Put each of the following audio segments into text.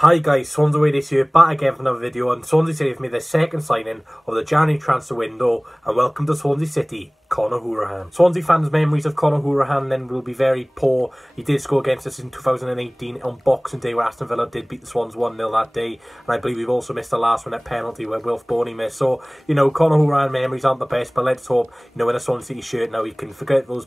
Hi guys, Swans Away Days year, back again for another video and Swansea City have made their second signing of the January transfer window and welcome to Swansea City. Conor Hourihane. Swansea fans' memories of Conor Hourihane then will be very poor. He did score against us in 2018 on Boxing Day where Aston Villa did beat the Swans 1-0 that day. And I believe we've also missed the last one at penalty where Wilf Bony missed. So, you know, Conor Hourihane memories aren't the best, but let's hope, you know, in a Swansea City shirt now he can forget those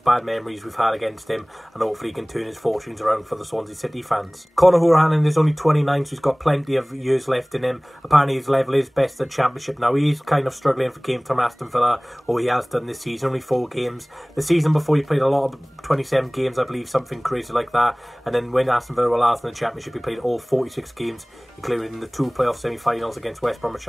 bad memories we've had against him and hopefully he can turn his fortunes around for the Swansea City fans. Conor Hourihane is only 29, so he's got plenty of years left in him. Apparently his level is best at Championship now. He's kind of struggling for game time Aston Villa, or he has done this season, only four games. The season before, he played a lot of 27 games, I believe, something crazy like that. And then when Aston Villa were last in the Championship, he played all 46 games, including the two playoff semi-finals against West Bromwich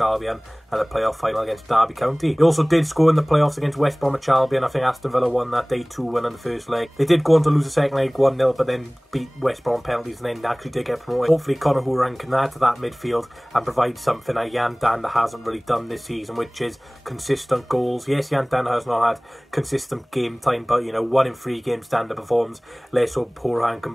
Albion and the playoff final against Derby County. He also did score in the playoffs against West Bromwich Albion. I think Aston Villa won that day 2-1 in the first leg. They did go on to lose the second leg 1-0, but then beat West Brom penalties and then actually did get promoted. Hopefully Conor Hourihane can add to that midfield and provide something that Yan Dhanda hasn't really done this season, which is consistent goals. Yes, Yan Dhanda has not had consistent game time, but you know, one in three games Dhanda performs. Let's hope Hourihane can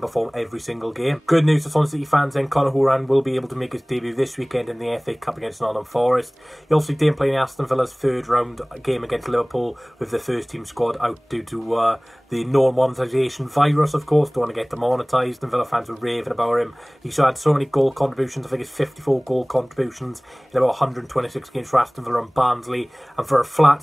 perform every single game. Good news for Swansea City fans then, Conor Hourihane will be able to make his debut this weekend in the FA Cup against Nottingham Forest. He also didn't play in Aston Villa's third round game against Liverpool with the first team squad out due to uh, the non-monetisation virus, of course. Don't want to get demonetised, and Villa fans were raving about him. He's had so many goal contributions. I think it's 54 goal contributions in about 126 games for Aston Villa and Barnsley. And for a flat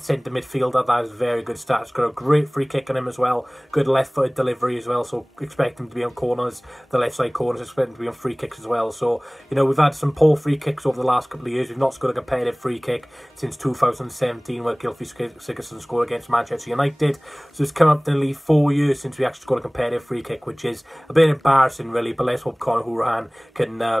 centre midfielder, that is very good stats. Got a great free kick on him as well. Good left-footed delivery as well. So expect him to be on corners, the left side corners. Expect him to be on free kicks as well. So you know we've had some poor free kicks over the last couple of years. We've not scored a competitive free kick since 2017, where Gylfi Sigurdsson scored against Manchester United. So it's come up nearly four years since we actually scored a competitive free kick, which is a bit embarrassing, really. But let's hope Conor Hourihane can uh,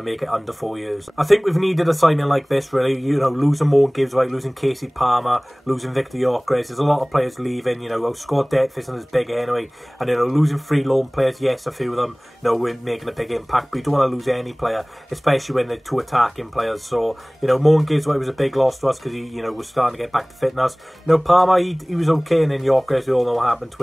make it under four years. I think we've needed a signing like this, really. You know, losing Morgan Gibbs-White, losing Kasey Palmer, losing Viktor Gyökeres. There's a lot of players leaving. You know, our squad depth isn't as big anyway. And, you know, losing three loan players, yes, a few of them, you know, we're making a big impact. But you don't want to lose any player, especially when they're two attacking players. So, you know, Morgan Gibbs was a big loss to us because he, you know, was starting to get back to fitness. You know, Palmer, he, he was okay. And then Gyökeres, we all know what happened to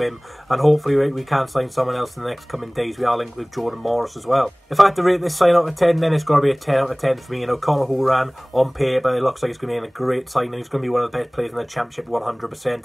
him. And hopefully we, can sign someone else in the next coming days. We are linked with Jordan Morris as well. If I had to rate this sign out of 10, then it's got to be a 10 out of 10 for me. You know, Conor Hourihane on paper, it looks like he's going to be in a great signing. He's going to be one of the best players in the Championship 100%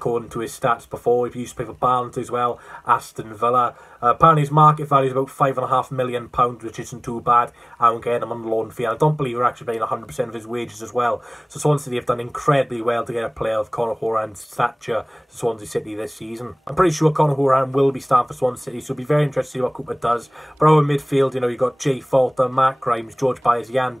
to his stats before. He used to play for Barnsley as well, Aston Villa. Uh, apparently his market value is about £5.5 million, which isn't too bad. I'm getting him on the loan fee. And I don't believe we're actually paying 100% of his wages as well. So Swansea City have done incredibly well to get a player of Conor Hourihane's stature to Swansea City this season. I'm pretty sure Conor Hourihane will be starting for Swansea City, so it'll be very interesting to see what Cooper does. But our midfield, you know, you've got Jay Fulton, Matt Grimes, George Byers, Yan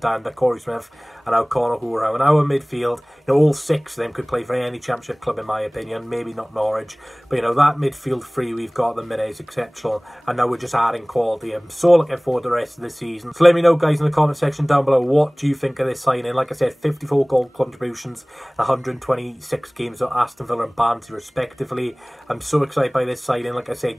Dhanda, Korey Smith, and our Conor Hourihane. And our midfield, you know, all six of them could play for any championship club in my opinion. Maybe not Norwich, but you know that midfield three we've got at the minute is exceptional. And now we're just adding quality. I'm so looking forward to the rest of the season. So let me know, guys, in the comment section down below. What do you think of this signing? Like I said, 54 goal contributions, 126 games at Aston Villa and Barnsley respectively. I'm so excited by this signing. Like I said,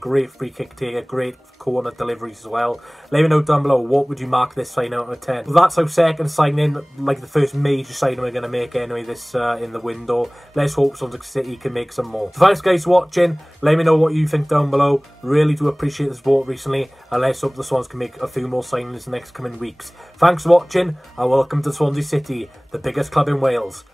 great free kick taker, great corner deliveries as well. Let me know down below what would you mark this sign out of 10. Well, that's our second signing, like the first major signing we're going to make anyway this uh, in the window. Let's hope Swansea City can make some more. So thanks guys for watching. Let me know what you think down below. Really do appreciate the support recently and let's hope the Swans can make a few more signings in the next coming weeks. Thanks for watching and welcome to Swansea City, the biggest club in Wales,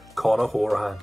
Conor Hourihane.